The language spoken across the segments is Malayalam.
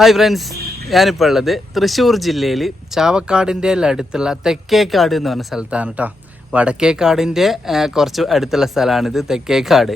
ഹായ് ഫ്രണ്ട്സ് ഞാനിപ്പോൾ ഉള്ളത് തൃശ്ശൂർ ജില്ലയിൽ ചാവക്കാടിന്റെ അടുത്തുള്ള തെക്കേക്കാട് എന്ന് പറഞ്ഞ സ്ഥലത്താണ് കേട്ടോ വടക്കേക്കാടിന്റെ കുറച്ച് അടുത്തുള്ള സ്ഥലമാണിത് തെക്കേക്കാട്.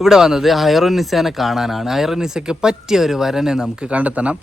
ഇവിടെ വന്നത് ഹൈറുനിസേനെ കാണാനാണ്. ഹൈറുനിസയ്ക്ക് പറ്റിയ ഒരു വരനെ നമുക്ക് കണ്ടെത്തണം.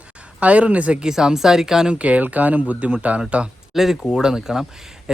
ഹൈറുനിസയ്ക്ക് സംസാരിക്കാനും കേൾക്കാനും ബുദ്ധിമുട്ടാണ് കേട്ടോ എല്ലാവരും കൂടെ നിൽക്കണം.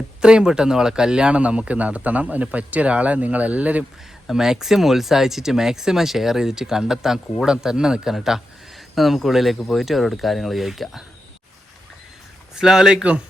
എത്രയും പെട്ടെന്ന് അവളെ കല്യാണം നമുക്ക് നടത്തണം. അതിന് പറ്റിയ ഒരാളെ നിങ്ങളെല്ലാവരും മാക്സിമം ഉത്സാഹിച്ചിട്ട് മാക്സിമം ഷെയർ ചെയ്തിട്ട് കണ്ടെത്താൻ കൂടെ തന്നെ നിൽക്കണം കേട്ടോ നമുക്ക് ഉള്ളിലേക്ക് പോയിട്ട് അവരോട് കാര്യങ്ങൾ ചോദിക്കാം അസ്സാം വലൈക്കും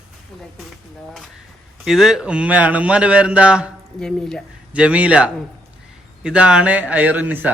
ഇത് ഉമ്മയാണ്. ഉമ്മാന്റെ പേരെന്താ? ജമീല. ജമീല. ഇതാണ് ഐറുനിസ.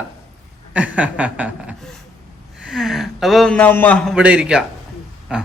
അപ്പൊ എന്നാ ഉമ്മ ഇവിടെ ഇരിക്കാം. ആ.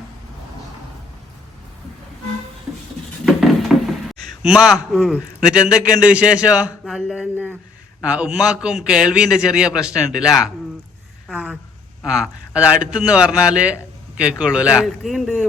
ഉമ്മ എന്നിട്ട് എന്തൊക്കെയുണ്ട് വിശേഷം? നല്ല ആ ഉമ്മാക്കും കേൾവിന്റെ ചെറിയ പ്രശ്നമുണ്ട് അല്ലേ. ആ അത് അടുത്തെന്ന് പറഞ്ഞാൽ കേക്കുള്ളൂ അല്ലേ?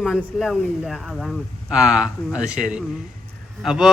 മനസ്സിലാവുന്നില്ല അതാണ്. ആ അത് ശരി. അപ്പോ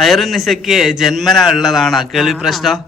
ഐറുനിസയ്ക്ക് ജന്മന ഉള്ളതാണ്. കേൾവി പ്രശ്നം?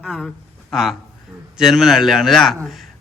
ആ. ജന്മനാ ഉള്ളതാണ് അല്ലേ?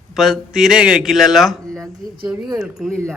ഇപ്പൊ തീരെ കേക്കില്ലല്ലോ ചെവി കേൾക്കുന്നില്ല.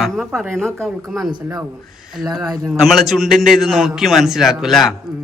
അമ്മ പറയണൊക്കെ അവൾക്ക് മനസ്സിലാവും എല്ലാ കാര്യങ്ങളും. നമ്മളെ ചുണ്ടിന്റെ ഇത് നോക്കി മനസ്സിലാക്കൂല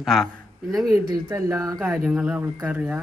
ആ. പിന്നെ വീട്ടിലത്തെ എല്ലാ കാര്യങ്ങളും അവൾക്ക് അറിയാം.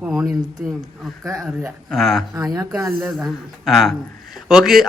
ഫോണിലത്തെയും ഒക്കെ അറിയാം. അതിനൊക്കെ നല്ല ഇതാണ്. ആ.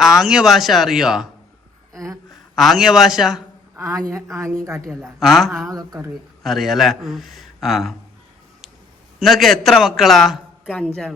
ആംഗ്യ ഭാഷ അറിയോ? ആംഗ്യ ഭാഷ? ആങ്ങി കാട്ടിയല്ല. ആ. ആ അതൊക്കെ അറിയാം. അറിയാല്ലേ ആ. നിങ്ങക്ക് എത്ര മക്കളാ? അഞ്ചാൾ.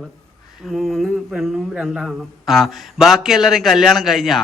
മൂന്ന് പെണ്ണും രണ്ടാണും. ആ. ബാക്കി എല്ലാരെയും കല്യാണം കഴിഞ്ഞാ?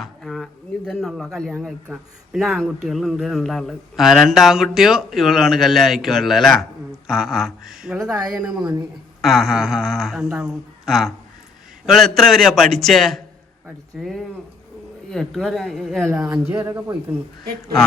ഇതന്നെ കല്യാണം കഴിക്കാം പിന്നെ ആൺകുട്ടികളുണ്ട് രണ്ടാൾ. ആ രണ്ടാൺകുട്ടിയോ ഇവളാണ് കല്യാണം അല്ല? അല്ലേ ആ ആ. ഇവളെ താഴെയാണ് മോന്. ആ ആ ആ. രണ്ടാളും. ആ. ഇവൾ എത്ര വരെയാ പഠിച്ചേ? പഠിച്ച് എട്ട് വരെ അല്ല അഞ്ച് വരെയൊക്കെ പോയിക്കുന്നു. ആ?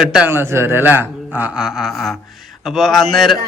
എട്ടാം ക്ലാസ് വരെ അല്ലേ? ആ ആ ആ ആ. അപ്പൊ അന്നേരം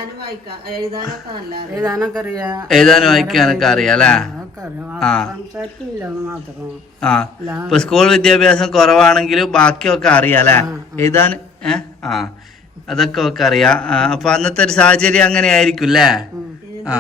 എഴുതാനൊക്കെ അറിയാം. എഴുതാനും വായിക്കാനൊക്കെ അറിയാം അല്ലേ? ആ. ആ ഇപ്പൊ സ്കൂൾ വിദ്യാഭ്യാസം കുറവാണെങ്കിലും ബാക്കിയൊക്കെ അറിയാം അല്ലേ? എഴുതാൻ ഏ? ആ. അതൊക്കെ ഒക്കെ അറിയാം. അപ്പൊ അന്നത്തെ ഒരു സാഹചര്യം അങ്ങനെ ആയിരിക്കും അല്ലേ ആ.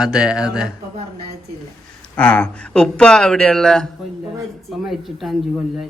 അതെ അതെ. ആ. ഉപ്പ എവിടെയുള്ള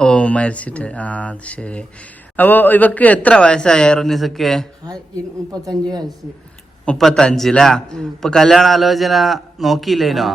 ഓ മരിച്ചിട്ട്. ആ അത് ശരി. അപ്പൊ ഇവക്ക് എത്ര വയസ്സായ എറനീസൊക്കെ മുപ്പത്തഞ്ച് വയസ്സ്. മുപ്പത്തഞ്ചിലാ? ഇപ്പൊ കല്യാണ ആലോചന നോക്കിയില്ലേനോ?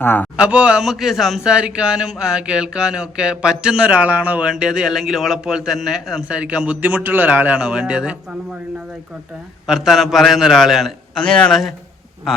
ആ, അപ്പോ നമുക്ക് സംസാരിക്കാനും കേൾക്കാനും ഒക്കെ പറ്റുന്ന ഒരാളാണോ വേണ്ടത് അല്ലെങ്കിൽ ഓളെപ്പോലെ തന്നെ സംസാരിക്കാൻ ബുദ്ധിമുട്ടുള്ള ഒരാളാണോ വേണ്ടത് വർത്താനം പറയുന്ന ഒരാളെയാണ്. അങ്ങനെയാണ്? ആ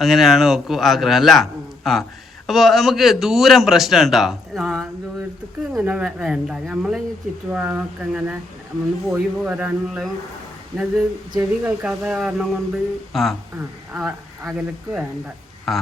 അങ്ങനെയാണ് നോക്കൂ ആഗ്രഹം അല്ല? ആ. അപ്പോ നമുക്ക് ദൂരം പ്രശ്നം ഉണ്ടോ? ആ ദൂരത്തേക്ക് ഇങ്ങനെ വേണ്ട. നമ്മളെ ഈ ചുറ്റുപാടൊക്കെ ഇങ്ങനെ ഒന്ന് പോയി പോരാനുള്ള ഇത് ചെവി കേൾക്കാത്ത കാരണം കൊണ്ട് അകലക്ക് വേണ്ട. ആ.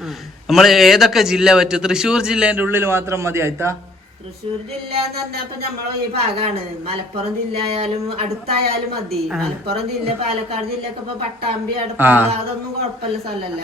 ആ. നമ്മൾ ഏതൊക്കെ ജില്ല പറ്റും? തൃശ്ശൂർ ജില്ലേന്റെ ഉള്ളിൽ മാത്രം മതി ആയിത്താ തൃശ്ശൂർ ജില്ല എന്ന് പറഞ്ഞപ്പോ നമ്മളെ ഈ ഭാഗമാണ് മലപ്പുറം ജില്ല ആയാലും അടുത്തായാലും മതി. മലപ്പുറം ജില്ല പാലക്കാട് ജില്ല ഒക്കെ ഇപ്പൊ പട്ടാമ്പി അടുപ്പുള്ള അതൊന്നും കുഴപ്പമില്ല സ്ഥലമല്ല.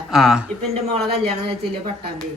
ഇപ്പൊ എന്റെ മോളെ കല്യാണം കഴിച്ചില്ലേ പട്ടാമ്പി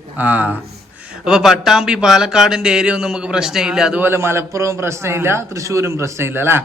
അപ്പൊ പട്ടാമ്പി പാലക്കാടിന്റെ ഏരിയ ഒന്നും നമുക്ക് പ്രശ്നമില്ല. അതുപോലെ മലപ്പുറവും പ്രശ്നമില്ല തൃശ്ശൂരും പ്രശ്നമില്ല അല്ലേ?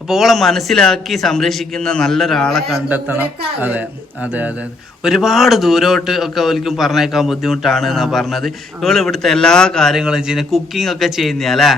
അപ്പൊ ഓളെ മനസ്സിലാക്കി സംരക്ഷിക്കുന്ന നല്ലൊരാളെ കണ്ടെത്തണം. അതെ അതെ അതെ അതെ. ഒരുപാട് ദൂരോട്ട് ഒക്കെ ഒരിക്കലും പറഞ്ഞേക്കാൻ ബുദ്ധിമുട്ടാണ് എന്നാ പറഞ്ഞത്. ഇവൾ ഇവിടുത്തെ എല്ലാ കാര്യങ്ങളും ചെയ്യുന്ന കുക്കിംഗ് ഒക്കെ ചെയ്യുന്ന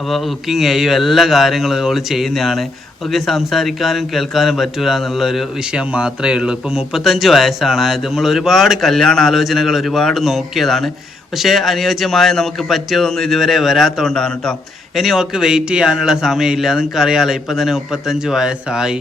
അപ്പൊ കുക്കിംഗ് ചെയ്യും എല്ലാ കാര്യങ്ങളും ഇവൾ ചെയ്യുന്നതാണ് ഒക്കെ സംസാരിക്കാനും കേൾക്കാനും പറ്റൂല എന്നുള്ള ഒരു വിഷയം മാത്രമേ ഉള്ളൂ. ഇപ്പൊ മുപ്പത്തഞ്ച് വയസ്സാണ്. അതായത് നമ്മൾ ഒരുപാട് കല്യാണ ആലോചനകൾ ഒരുപാട് നോക്കിയതാണ്. പക്ഷേ അനുയോജ്യമായ നമുക്ക് പറ്റിയതൊന്നും ഇതുവരെ വരാത്തതുകൊണ്ടാണ് കേട്ടോ ഇനി ഓക്ക് വെയിറ്റ് ചെയ്യാനുള്ള സമയമില്ല. നിങ്ങൾക്ക് അറിയാലോ ഇപ്പം തന്നെ മുപ്പത്തഞ്ച് വയസ്സായി.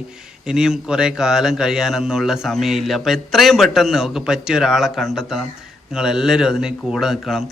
ഇനിയും കുറേ കാലം കഴിയാനൊന്നുള്ള സമയമില്ല. അപ്പോൾ എത്രയും പെട്ടെന്ന് ഓക്ക് പറ്റിയ ഒരാളെ കണ്ടെത്തണം. നിങ്ങളെല്ലാവരും അതിന് കൂടെ നിൽക്കണം.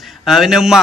പിന്നെ ഉമ്മ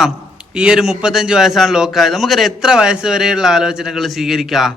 ഈ ഒരു മുപ്പത്തഞ്ച് വയസ്സാണ് ലോക്കായത് നമുക്കൊരു എത്ര വയസ്സ് വരെയുള്ള ആലോചനകൾ സ്വീകരിക്കാം?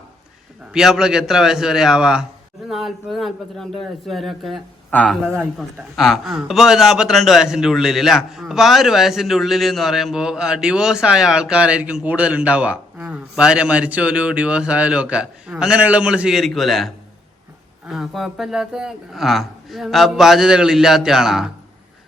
പിയാപ്പിളക്ക് എത്ര വയസ്സ് വരെ ആവാ? നാല്പത് നാല്പത്തിരണ്ട് വയസ്സ് വരെയൊക്കെ അപ്പൊ നാപ്പത്തിരണ്ട് വയസ്സിന്റെ ഉള്ളിൽ അല്ലെ? അപ്പൊ ആ ഒരു വയസ്സിന്റെ ഉള്ളിൽ എന്ന് പറയുമ്പോ ഡിവോഴ്സ് ആയ ആൾക്കാരായിരിക്കും കൂടുതൽ ഉണ്ടാവുക ഭാര്യ മരിച്ചോലോ ഡിവോഴ്സ് ആയാലും ഒക്കെ. അങ്ങനെയുള്ള നമ്മൾ സ്വീകരിക്കൂലേ ആ ബാധ്യതകൾ ഇല്ലാത്ത ആണോ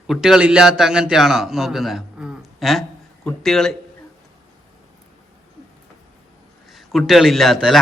കുട്ടികൾ ഇല്ലാത്ത അങ്ങനത്തെ ആണോ നോക്കുന്നത് ഏഹ് കുട്ടികൾ കുട്ടികൾ കുട്ടികളില്ലാത്ത അല്ല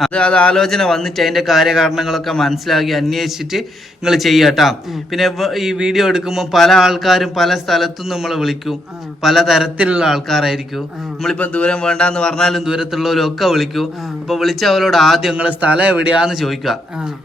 അത് അത് ആലോചന വന്നിട്ട് അതിന്റെ കാര്യകാരണങ്ങളൊക്കെ മനസ്സിലാക്കി അന്വേഷിച്ചിട്ട് നിങ്ങൾ ചെയ്യാട്ടോ പിന്നെ ഈ വീഡിയോ എടുക്കുമ്പോൾ പല ആൾക്കാരും പല സ്ഥലത്തും നമ്മൾ വിളിക്കും. പല തരത്തിലുള്ള ആൾക്കാരായിരിക്കും. നമ്മളിപ്പം ദൂരം വേണ്ടാന്ന് പറഞ്ഞാലും ദൂരത്തുള്ളവരും ഒക്കെ വിളിക്കും. അപ്പൊ വിളിച്ച അവരോട് ആദ്യം നിങ്ങളെ സ്ഥലം എവിടെയാന്ന് ചോദിക്കുക.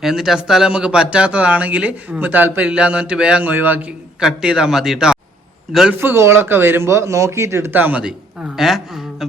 എന്നിട്ട് ആ സ്ഥലം നമുക്ക് പറ്റാത്തതാണെങ്കിൽ താല്പര്യം ഇല്ലാന്ന് പറഞ്ഞിട്ട് വേഗം ഒഴിവാക്കി കട്ട് ചെയ്താൽ മതി കേട്ടോ ഗൾഫ് കോളൊക്കെ വരുമ്പോ നോക്കിയിട്ട് എടുത്താൽ മതി. ആ.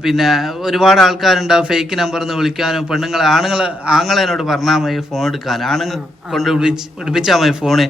പിന്നെ ഒരുപാട് ആൾക്കാരുണ്ടാവും ഫേക്ക് നമ്പർ എന്ന് വിളിക്കാനും പെണ്ണുങ്ങൾ ആണുങ്ങൾ ആങ്ങളെന്നോട് പറഞ്ഞാൽ മതി ഫോൺ എടുക്കാൻ. ആണുങ്ങൾ കൊണ്ട് വിളിച്ച് വിളിപ്പിച്ചാൽ മതി ഫോണ്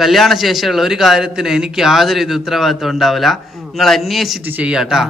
കല്യാണ ശേഷമുള്ള ഒരു കാര്യത്തിന് എനിക്ക് യാതൊരു ഇത് ഉത്തരവാദിത്വം ഉണ്ടാവില്ല. നിങ്ങൾ അന്വേഷിച്ചിട്ട് ചെയ്യാട്ടാ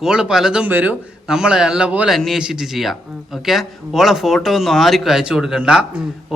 കോൾ പലതും വരും. നമ്മൾ നല്ലപോലെ അന്വേഷിച്ചിട്ട് ചെയ്യാം. ഓക്കെ ഓളെ ഫോട്ടോ ഒന്നും ആർക്കും അയച്ചു കൊടുക്കണ്ട.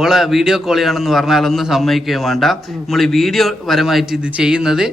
ഓളെ വീഡിയോ കോൾ ചെയ്യണമെന്ന് പറഞ്ഞാലൊന്നും സമ്മതിക്കുകയും വേണ്ട. നമ്മൾ ഈ വീഡിയോ പരമായിട്ട് ഇത് ചെയ്യുന്നത്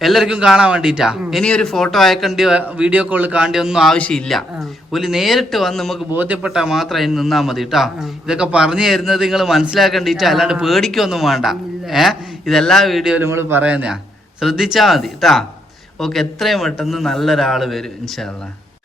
എല്ലാവർക്കും കാണാൻ വേണ്ടിട്ടാ ഇനി ഒരു ഫോട്ടോ അയക്കേണ്ടി വീഡിയോ കോൾ കാണേണ്ടി ഒന്നും ആവശ്യമില്ല. ഒരു നേരിട്ട് വന്ന് നമുക്ക് ബോധ്യപ്പെട്ടാൽ മാത്രം അതിന് നിന്നാ മതി കേട്ടോ ഇതൊക്കെ പറഞ്ഞു തരുന്നത് നിങ്ങൾ മനസ്സിലാക്കേണ്ടിട്ടാ അല്ലാണ്ട് പേടിക്കൊന്നും വേണ്ട. ഏ? ഇതെല്ലാ വീഡിയോയിലും നമ്മൾ പറയുന്നതാ ശ്രദ്ധിച്ചാ മതി കേട്ടാ ഓക്കെ എത്രയും പെട്ടെന്ന് നല്ലൊരാൾ വരും ഇൻഷാല്ല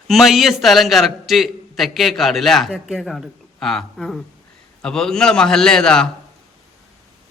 മയ്യ സ്ഥലം കറക്റ്റ് തെക്കേക്കാട് അല്ലേ തെക്കേക്കാട് ആ. ആ. അപ്പൊ നിങ്ങളെ മഹല്ല ഏതാ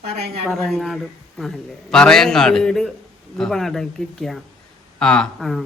പറയങ്ങാട് പറയങ്ങാട്. ഇത് വാടകയ്ക്ക് ഇരിക്കുക ആ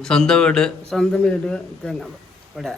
സ്വന്തം വീട്? സ്വന്തം വീട് ഇവിടെ.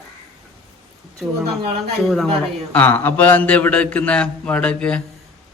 ആ അപ്പൊ എന്ത് എവിടെ വെക്കുന്ന വാടക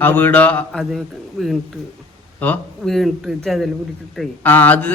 ആ വീടോ? അത് വീണിട്ട്. ഓ? വീണിട്ട് ചെതൽ പിടിച്ചിട്ടേ. ആ അത്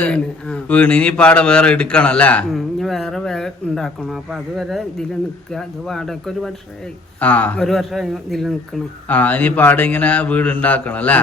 വീണ് ഇനി പാടെ വേറെ എടുക്കണം അല്ലേ? ഇനി വേറെ വേ ഉണ്ടാക്കണം. അപ്പൊ അത് വരെ ഇതിൽ നിക്കുക ഇത് വാടക ഒരു വർഷമായി ആ. ഒരു വർഷം ഇതിൽ നിക്കണം ആ ഇനി പാടെ ഇങ്ങനെ വീട് ഉണ്ടാക്കണം അല്ലേ?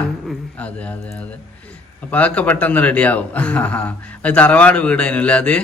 അതെ അതെ അതെ. അപ്പൊ അതൊക്കെ പെട്ടെന്ന് റെഡിയാവും. അത് തറവാട് വീടേനു അല്ലേ അത്?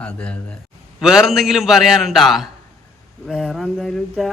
അതെ അതെ. വേറെന്തെങ്കിലും പറയാനുണ്ടാ? വേറെ എന്തായാലും വെച്ചാ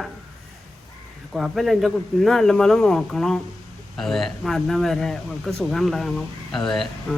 കുഴപ്പമില്ല. എന്റെ കുട്ടീനെ നല്ലപോലെ നോക്കണം. അതെ. മരണം വരെ അവൾക്ക് സുഖം ഉണ്ടാകണം. അതെ. ആ.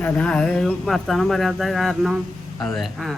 കാരണം അത് വർത്തമാനം പറയാത്ത കാരണം. അതെ. ആ.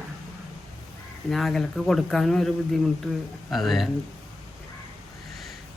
പിന്നെ അകലക്ക് കൊടുക്കാനും ഒരു ബുദ്ധിമുട്ട്. അതെ.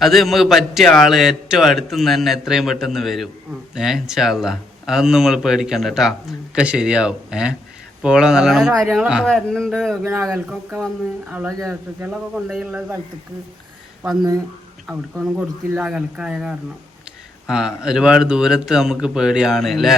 അത് നമുക്ക് പറ്റിയ ആൾ ഏറ്റവും അടുത്തുനിന്ന് തന്നെ എത്രയും പെട്ടെന്ന് വരും. ഏ ഇൻഷാല്ല അതൊന്നും നമ്മൾ പേടിക്കണ്ട കേട്ടാ ഒക്കെ ശരിയാവും. ഏ അപ്പോൾ നല്ലോണം കാര്യങ്ങളൊക്കെ വരുന്നുണ്ട്. പിന്നെ അകൽക്കൊക്കെ വന്ന് അവളെ ചേർത്തുകളൊക്കെ കൊണ്ടുപോയുള്ള സ്ഥലത്തേക്ക് വന്ന് അവിടേക്കൊന്നും കൊടുത്തില്ല അകൽക്കായ കാരണം. ആ ഒരുപാട് ദൂരത്ത് നമുക്ക് പേടിയാണ് അല്ലേ?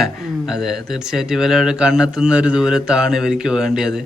അതെ തീർച്ചയായിട്ടും ഇവരോട് കണ്ണെത്തുന്ന ഒരു ദൂരത്താണ് ഇവർക്ക് വേണ്ടിയത്.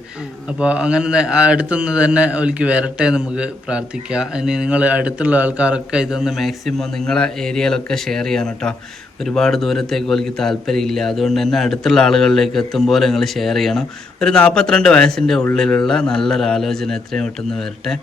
അപ്പോൾ അങ്ങനെ അടുത്തുനിന്ന് തന്നെ ഇവർക്ക് വരട്ടെ നമുക്ക് പ്രാർത്ഥിക്കാം. ഇനി നിങ്ങൾ അടുത്തുള്ള ആൾക്കാരൊക്കെ ഇതൊന്ന് മാക്സിമം നിങ്ങളെ ഏരിയയിലൊക്കെ ഷെയർ ചെയ്യണം കേട്ടോ. ഒരുപാട് ദൂരത്തേക്ക് ഒലിക്ക് താല്പര്യമില്ല. അതുകൊണ്ട് തന്നെ അടുത്തുള്ള ആളുകളിലേക്ക് എത്തുമ്പോൾ നിങ്ങൾ ഷെയർ ചെയ്യണം. ഒരു നാൽപ്പത്തിരണ്ട് വയസ്സിന്റെ ഉള്ളിലുള്ള നല്ലൊരു ആലോചന എത്രയും പെട്ടെന്ന് വരട്ടെ.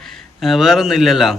ആ, വേറൊന്നും ഇല്ലല്ലോ.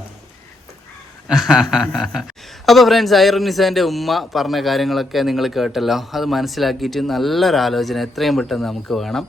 അപ്പോൾ ഫ്രണ്ട്സ് ഐറനിസാന്റെ ഉമ്മ പറഞ്ഞ കാര്യങ്ങളൊക്കെ നിങ്ങൾ കേട്ടല്ലോ. അത് മനസ്സിലാക്കിയിട്ട് നല്ലൊരു ആലോചന എത്രയും പെട്ടെന്ന് നമുക്ക് വേണം.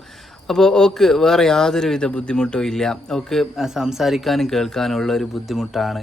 അപ്പോൾ ഓക്ക് വേറെ യാതൊരുവിധ ബുദ്ധിമുട്ടും ഇല്ല. ഓക്ക് സംസാരിക്കാനും കേൾക്കാനും ഉള്ള ഒരു ബുദ്ധിമുട്ടാണ്.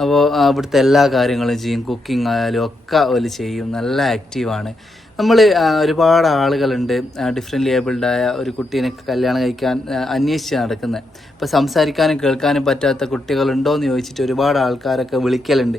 അപ്പോൾ അവിടുത്തെ എല്ലാ കാര്യങ്ങളും ചെയ്യും. കുക്കിംഗ് ആയാലും ഒക്കെ ഓൽ ചെയ്യും. നല്ല ആക്റ്റീവാണ് നമ്മൾ ഒരുപാട് ആളുകളുണ്ട് ഡിഫറെന്റ് ലേബിൾഡായ ഒരു കുട്ടീനെ കല്യാണം കഴിക്കാൻ അന്വേഷിച്ച് നടക്കുന്നത് ഇപ്പോൾ സംസാരിക്കാനും കേൾക്കാനും പറ്റാത്ത കുട്ടികളുണ്ടോ എന്ന് ചോദിച്ചിട്ട് ഒരുപാട് ആൾക്കാരൊക്കെ വിളിക്കലുണ്ട്.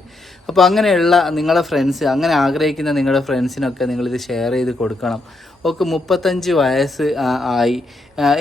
അപ്പോൾ അങ്ങനെയുള്ള നിങ്ങളുടെ ഫ്രണ്ട്സ് അങ്ങനെ ആഗ്രഹിക്കുന്ന നിങ്ങളുടെ ഫ്രണ്ട്സിനൊക്കെ നിങ്ങളിത് ഷെയർ ചെയ്ത് കൊടുക്കണം. ഒക്കെ മുപ്പത്തഞ്ച് വയസ്സ് ആയി.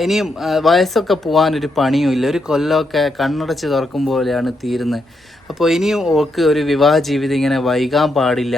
ഇനിയും വയസ്സൊക്കെ പോകാനൊരു പണിയുമില്ല. ഒരു കൊല്ലമൊക്കെ കണ്ണടച്ച് തുറക്കും പോലെയാണ് തീരുന്നത് അപ്പോൾ ഇനിയും ഓക്ക് ഒരു വിവാഹ ജീവിതം ഇങ്ങനെ വൈകാൻ പാടില്ല.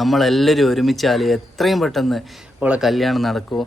നമ്മളെല്ലാവരും ഒരുമിച്ചാൽ എത്രയും പെട്ടെന്ന് ഓളെ കല്യാണം നടക്കൂ.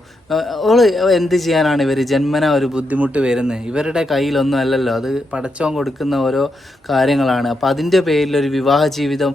ഓൾ എന്ത് ചെയ്യാനാണ് ഇവർ ജന്മന ഒരു ബുദ്ധിമുട്ട് വരുന്നത് ഇവരുടെ കയ്യിലൊന്നും അല്ലല്ലോ. അത് പടച്ചോൻ കൊടുക്കുന്ന ഓരോ കാര്യങ്ങളാണ്. അപ്പം അതിന്റെ പേരിൽ ഒരു വിവാഹ ജീവിതം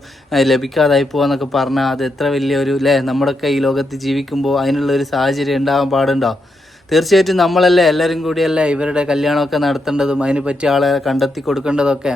ലഭിക്കാതായി പോവാന്നൊക്കെ പറഞ്ഞാൽ അത് എത്ര വലിയൊരു അല്ലേ നമ്മുടെയൊക്കെ ഈ ലോകത്ത് ജീവിക്കുമ്പോൾ അതിനുള്ള ഒരു സാഹചര്യം ഉണ്ടാകാൻ പാടുണ്ടോ? തീർച്ചയായിട്ടും നമ്മളല്ലേ എല്ലാവരും കൂടിയല്ലേ ഇവരുടെ കല്യാണമൊക്കെ നടത്തേണ്ടതും അതിന് പറ്റിയ ആളെ കണ്ടെത്തി കൊടുക്കേണ്ടതൊക്കെ.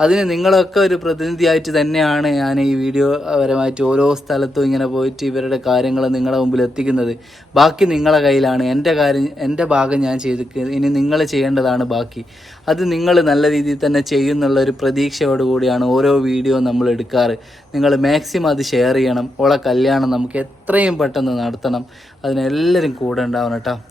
അതിന് നിങ്ങളൊക്കെ ഒരു പ്രതിനിധിയായിട്ട് തന്നെയാണ് ഞാൻ ഈ വീഡിയോ പരമായിട്ട് ഓരോ സ്ഥലത്തും ഇങ്ങനെ പോയിട്ട് ഇവരുടെ കാര്യങ്ങൾ നിങ്ങളുടെ മുമ്പിൽ എത്തിക്കുന്നത്. ബാക്കി നിങ്ങളെ കയ്യിലാണ്. എന്റെ കാര്യം എന്റെ ഭാഗം ഞാൻ ചെയ്ത് ഇനി നിങ്ങൾ ചെയ്യേണ്ടതാണ് ബാക്കി. അത് നിങ്ങൾ നല്ല രീതിയിൽ തന്നെ ചെയ്യുന്നുള്ള ഒരു പ്രതീക്ഷയോട് കൂടിയാണ് ഓരോ വീഡിയോ നമ്മൾ എടുക്കാറ്. നിങ്ങൾ മാക്സിമം അത് ഷെയർ ചെയ്യണം. ഓളെ കല്യാണം നമുക്ക് എത്രയും പെട്ടെന്ന് നടത്തണം. അതിനെല്ലാവരും കൂടെ ഉണ്ടാവണം കേട്ടോ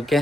ഓക്കെ?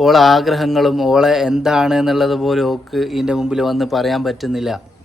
ഓളെ ആഗ്രഹങ്ങളും ഓളെ എന്താണ് എന്നുള്ളത് പോലും ഓക്ക് ഇതിന്റെ മുമ്പിൽ വന്ന് പറയാൻ പറ്റുന്നില്ല.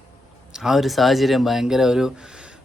ആ ഒരു സാഹചര്യം ഭയങ്കര ഒരു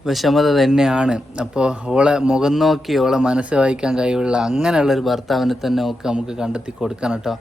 വിഷമത തന്നെയാണ്. അപ്പോൾ ഓളെ മുഖം നോക്കി ഓളെ മനസ്സ് വായിക്കാൻ കഴിവുള്ള അങ്ങനെയുള്ളൊരു ഭർത്താവിനെ തന്നെ ഒക്കെ നമുക്ക് കണ്ടെത്തി കൊടുക്കണം കേട്ടോ.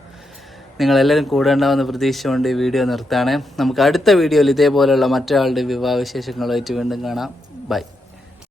നിങ്ങളെല്ലാവരും കൂടെ ഉണ്ടാവുന്ന പ്രതീക്ഷ വീഡിയോ നിർത്താണ്. നമുക്ക് അടുത്ത വീഡിയോയിൽ ഇതേപോലെയുള്ള മറ്റൊരാളുടെ വിവാഹ വിശേഷങ്ങളുമായിട്ട് വീണ്ടും കാണാം. ബൈ.